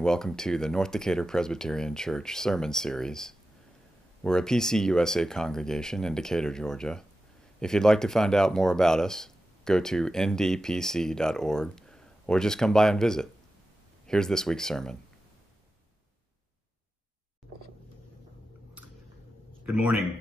and welcome to the North Decatur Presbyterian Church Sermon Series. We're a PCUSA congregation in Decatur, Georgia. If you'd like to find out more about us, go to ndpc.org or just come by and visit. Here's this week's sermon. Good morning.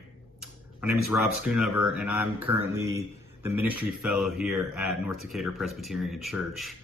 My name is Rob Schoonover, and I'm currently the ministry fellow here at North Decatur Presbyterian Church.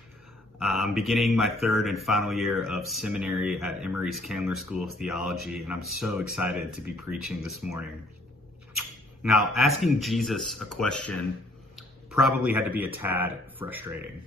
Uh, I'm beginning my third and final year of seminary at Emory's Candler School of Theology, and I'm so excited to be preaching this morning. Now, asking Jesus a question probably had to be a tad frustrating.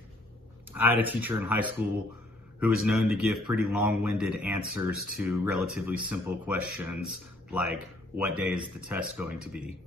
I had a teacher in high school who was known to give pretty long winded answers to relatively simple questions like, What day is the test going to be?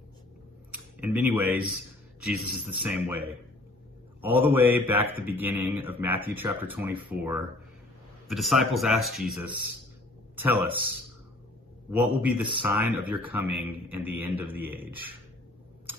In many ways, Jesus is the same way all the way back at the beginning of Matthew chapter 24, the disciples asked Jesus, Tell us, what will be the sign of your coming and the end of the age?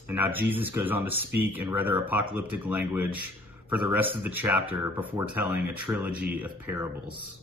And now Jesus goes on to speak in rather apocalyptic language for the rest of the chapter before telling a trilogy of parables.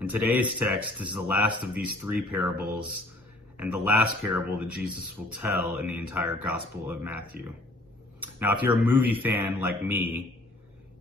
In today's text is the last of these three parables and the last parable that Jesus will tell in the entire Gospel of Matthew. Now, if you're a movie fan like me,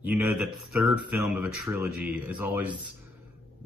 you know that the third film of a trilogy is always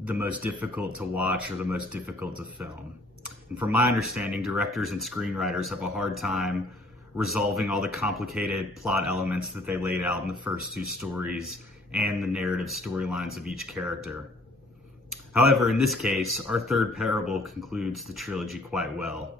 the most difficult to watch or the most difficult to film. And from my understanding, directors and screenwriters have a hard time resolving all the complicated plot elements that they laid out in the first two stories and the narrative storylines of each character. However, in this case, our third parable concludes the trilogy quite well.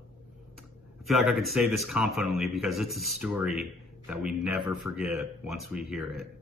I feel like I can say this confidently because it's a story that we never forget once we hear it.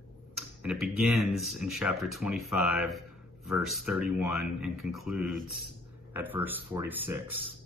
And it begins in chapter 25, verse 31, and concludes at verse 46.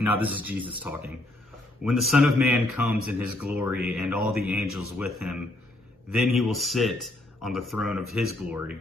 Now, this is Jesus talking. When the Son of Man comes in his glory and all the angels with him, then he will sit on the throne of his glory.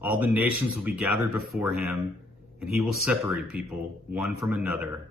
All the nations will be gathered before him, and he will separate people one from another,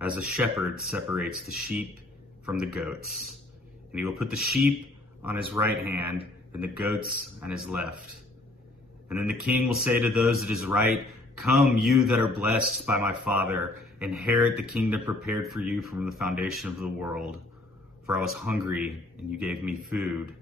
as a shepherd separates the sheep from the goats and he will put the sheep on his right hand and the goats on his left. And then the king will say to those at his right, Come, you that are blessed by my Father, inherit the kingdom prepared for you from the foundation of the world. For I was hungry, and you gave me food.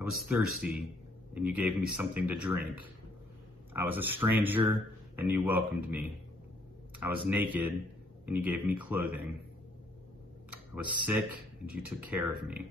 I was thirsty, and you gave me something to drink. I was a stranger, and you welcomed me. I was naked, and you gave me clothing. I was sick, and you took care of me.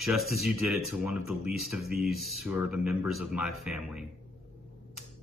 just as you did it to one of the least of these who are the members of my family,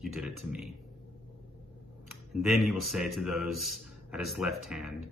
you did it to me. And then he will say to those at his left hand,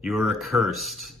You are accursed.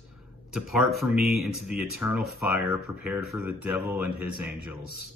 Depart from me into the eternal fire prepared for the devil and his angels.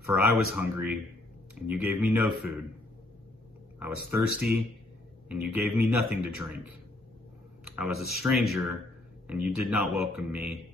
For I was hungry, and you gave me no food. I was thirsty, and you gave me nothing to drink. I was a stranger, and you did not welcome me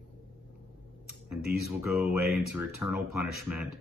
and these will go away into eternal punishment,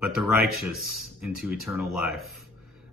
but the righteous into eternal life.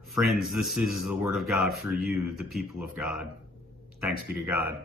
Friends, this is the word of God for you, the people of God. Thanks be to God.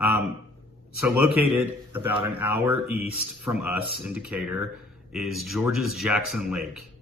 Um, so, located about an hour east from us in Decatur is Georgia's Jackson Lake.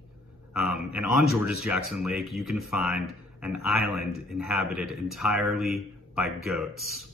Um, and on Georgia's Jackson Lake, you can find an island inhabited entirely by goats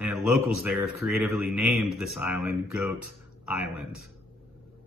and locals there have creatively named this island Goat Island.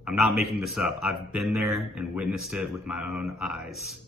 I'm not making this up. I've been there and witnessed it with my own eyes.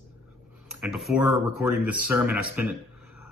And before recording this sermon, I spent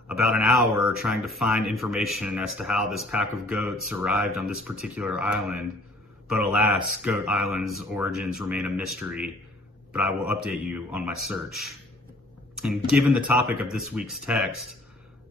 about an hour trying to find information as to how this pack of goats arrived on this particular island. But alas, Goat Island's origins remain a mystery, but I will update you on my search. And given the topic of this week's text,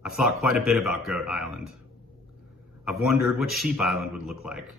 I've thought quite a bit about Goat Island. I've wondered what Sheep Island would look like.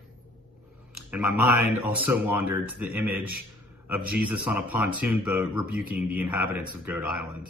And my mind also wandered to the image of Jesus on a pontoon boat rebuking the inhabitants of Goat Island.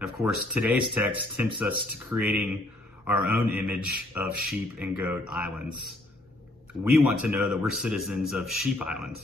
And of course, today's text tempts us to creating our own image of sheep and goat islands. We want to know that we're citizens of Sheep Island.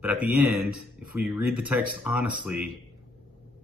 But at the end, if we read the text honestly,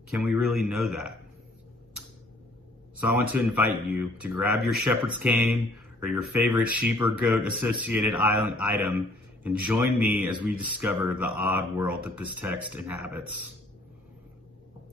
can we really know that? So I want to invite you to grab your shepherd's cane or your favorite sheep or goat associated item and join me as we discover the odd world that this text inhabits.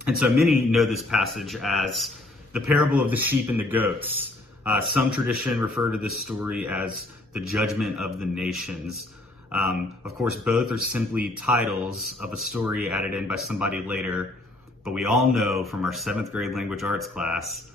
And so many know this passage as the parable of the sheep and the goats. Uh, some tradition refer to this story as the judgment of the nations. Um, of course, both are simply titles of a story added in by somebody later, but we all know from our seventh grade language arts class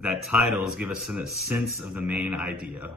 that titles give us a sense of the main idea.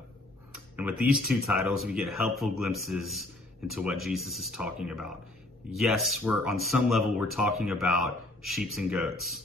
And with these two titles, we get helpful glimpses into what Jesus is talking about. Yes, we're on some level, we're talking about sheep and goats,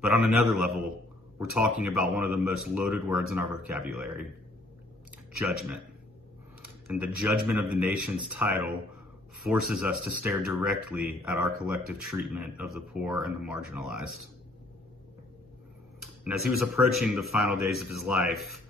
but on another level, we're talking about one of the most loaded words in our vocabulary judgment. And the judgment of the nation's title forces us to stare directly at our collective treatment of the poor and the marginalized. And as he was approaching the final days of his life,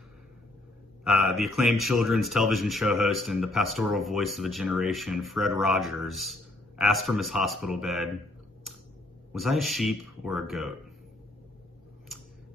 uh, the acclaimed children's television show host and the pastoral voice of a generation, Fred Rogers, asked from his hospital bed, Was I a sheep or a goat?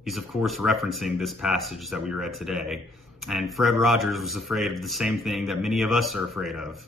He's, of course, referencing this passage that we read today. And Fred Rogers was afraid of the same thing that many of us are afraid of.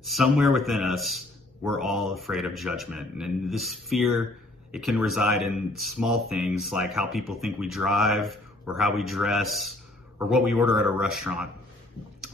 Somewhere within us, we're all afraid of judgment. And this fear it can reside in small things like how people think we drive or how we dress or what we order at a restaurant.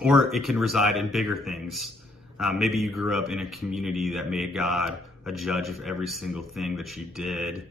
Or it can reside in bigger things. Um, maybe you grew up in a community that made God a judge of every single thing that you did.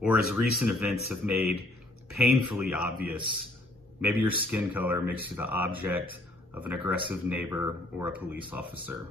Or as recent events have made painfully obvious, maybe your skin color makes you the object of an aggressive neighbor or a police officer.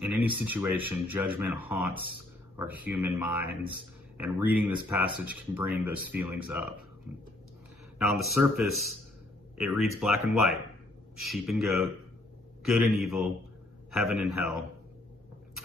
In any situation, judgment haunts our human minds, and reading this passage can bring those feelings up. Now, on the surface, it reads black and white sheep and goat, good and evil, heaven and hell.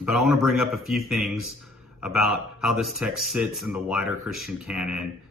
But I want to bring up a few things about how this text sits in the wider Christian canon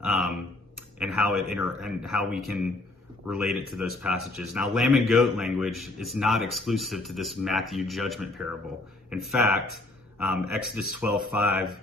um, and how it inter- and how we can relate it to those passages. Now, lamb and goat language is not exclusive to this Matthew judgment parable. In fact, um, Exodus 12:5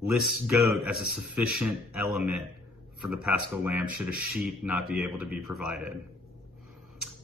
lists goat as a sufficient element for the paschal lamb should a sheep not be able to be provided.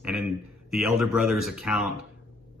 And in the elder brother's account,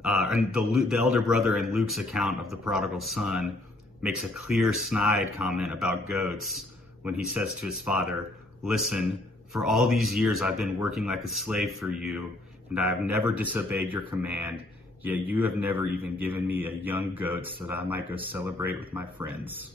uh, and the, the elder brother in Luke's account of the prodigal son makes a clear snide comment about goats when he says to his father, Listen, for all these years I've been working like a slave for you, and I have never disobeyed your command, Yet you have never even given me a young goat so that I might go celebrate with my friends.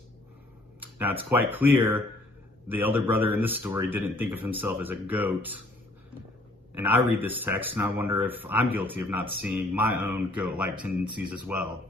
Now it's quite clear the elder brother in this story didn't think of himself as a goat. And I read this text and I wonder if I'm guilty of not seeing my own goat like tendencies as well.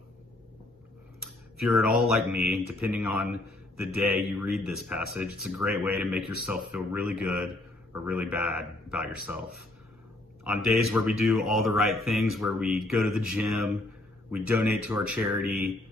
If you're at all like me, depending on the day you read this passage, it's a great way to make yourself feel really good or really bad about yourself on days where we do all the right things, where we go to the gym, we donate to our charity,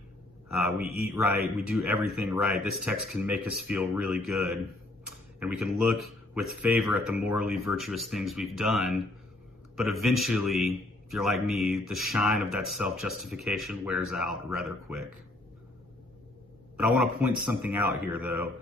uh, we eat right, we do everything right, this text can make us feel really good. And we can look with favor at the morally virtuous things we've done. But eventually, if you're like me, the shine of that self justification wears out rather quick. But I want to point something out here, though.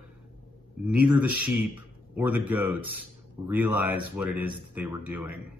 Neither the sheep or the goats realized what it is that they were doing.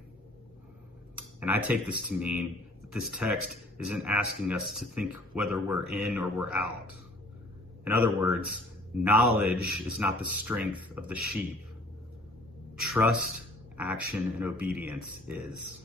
And I take this to mean that this text isn't asking us to think whether we're in or we're out. In other words, knowledge is not the strength of the sheep. Trust, action, and obedience is.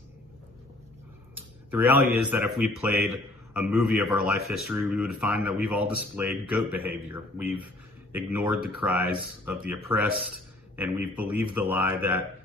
The reality is that if we played a movie of our life history, we would find that we've all displayed goat behavior. We've ignored the cries of the oppressed, and we've believed the lie that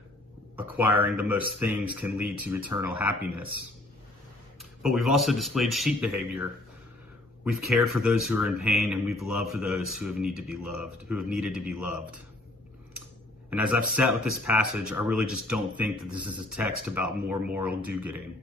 acquiring the most things can lead to eternal happiness. But we've also displayed sheep behavior. We've cared for those who are in pain, and we've loved those who have need to be loved, who have needed to be loved. And as I've sat with this passage, I really just don't think that this is a text about more moral do-getting.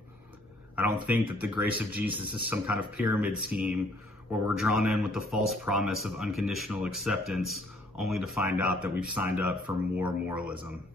I don't think that the grace of Jesus is some kind of pyramid scheme where we're drawn in with the false promise of unconditional acceptance only to find out that we've signed up for more moralism.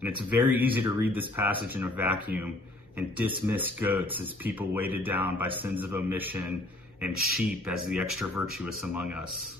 And it's very easy to read this passage in a vacuum and dismiss goats as people weighted down by sins of omission and sheep as the extra virtuous among us.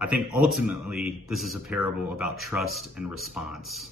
I think ultimately this is a parable about trust and response.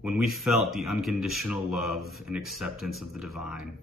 When we felt the unconditional love and acceptance of the divine,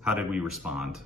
how did we respond?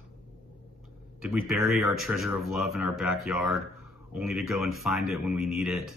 Did we bury our treasure of love in our backyard only to go and find it when we need it?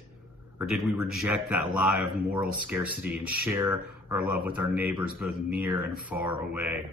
Or did we reject that lie of moral scarcity and share our love with our neighbors both near and far away?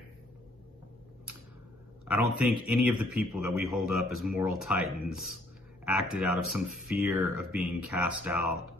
I don't think any of the people that we hold up as moral titans acted out of some fear of being cast out.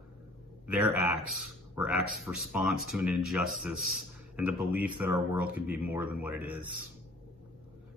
Their acts were acts of response to an injustice and the belief that our world could be more than what it is.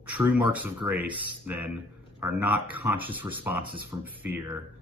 True marks of grace, then, are not conscious responses from fear.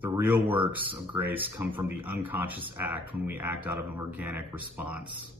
The real works of grace come from the unconscious act when we act out of an organic response.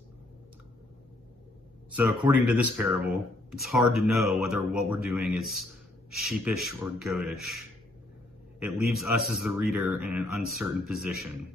So, according to this parable, it's hard to know whether what we're doing is sheepish or goatish. It leaves us as the reader in an uncertain position.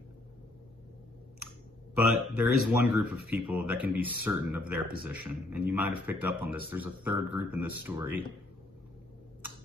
But there is one group of people that can be certain of their position, and you might have picked up on this. There's a third group in this story,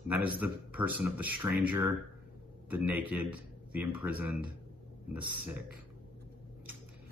and that is the person of the stranger, the naked, the imprisoned, and the sick.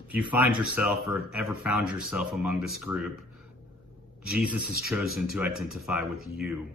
If you find yourself or have ever found yourself among this group, Jesus has chosen to identify with you.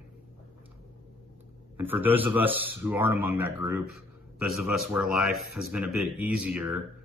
And for those of us who aren't among that group, those of us where life has been a bit easier,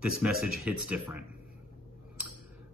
this message hits different.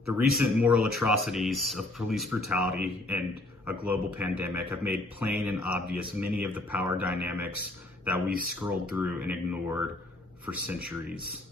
The recent moral atrocities of police brutality and a global pandemic have made plain and obvious many of the power dynamics that we scrolled through and ignored for centuries.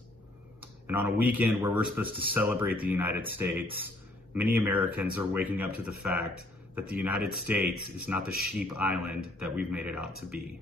And on a weekend where we're supposed to celebrate the United States, many Americans are waking up to the fact that the United States is not the sheep island that we've made it out to be.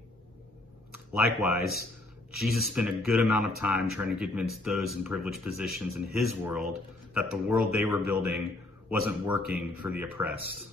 Likewise, Jesus spent a good amount of time trying to convince those in privileged positions in his world that the world they were building wasn't working for the oppressed.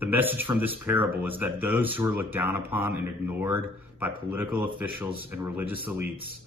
The message from this parable is that those who are looked down upon and ignored by political officials and religious elites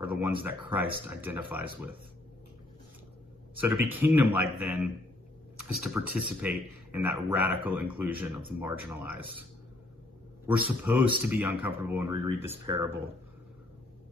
are the ones that Christ identifies with. So to be kingdom like then is to participate in that radical inclusion of the marginalized. We're supposed to be uncomfortable when we read this parable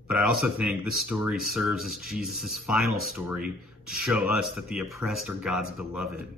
but I also think this story serves as Jesus' final story to show us that the oppressed are God's beloved.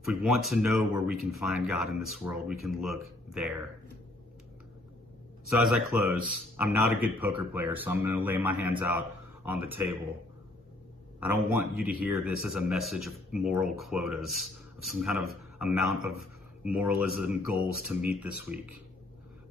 If we want to know where we can find God in this world, we can look there. So as I close, I'm not a good poker player, so I'm going to lay my hands out on the table. I don't want you to hear this as a message of moral quotas, of some kind of amount of moralism goals to meet this week.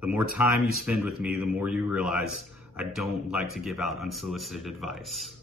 The more time you spend with me, the more you realize I don't like to give out unsolicited advice.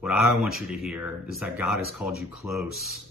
What I want you to hear is that God has called you close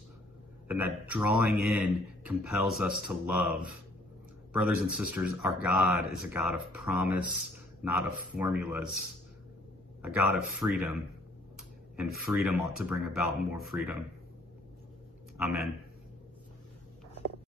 and that drawing in compels us to love. Brothers and sisters, our God is a God of promise, not of formulas, a God of freedom, and freedom ought to bring about more freedom. Amen.